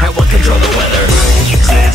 I will control the weather.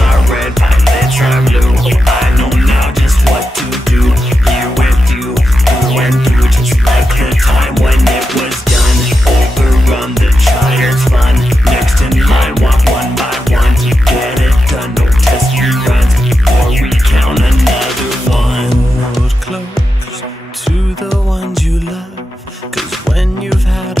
Are red, violets are blue I know now just what to do. Here with you, through and through Just like the time when it was done. Overrun the child's fun. Next in line, walk one by one. Get it done, no test reruns Before we count another one. Hold close to the ones you love. Cause when you've had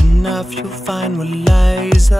enough, you'll find what lies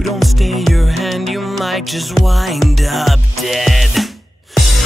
you don't stay your hand, you might just wind up dead.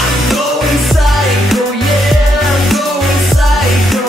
I'm going psycho, yeah, I'm going psycho.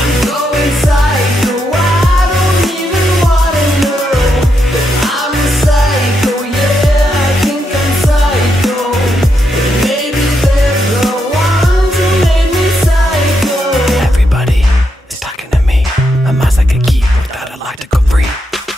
I'm going psycho, I don't even wanna know I'm a psycho, yeah, I think I'm psycho. But maybe they're the ones who made me psycho. Everybody is talking to me, I'm like a key without a lock to go free.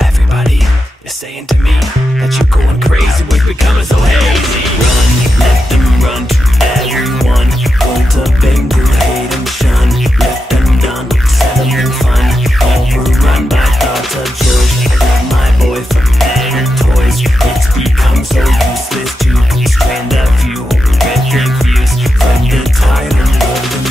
Everybody is saying to me that you're going crazy. with becoming so hazy. Run.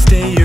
stay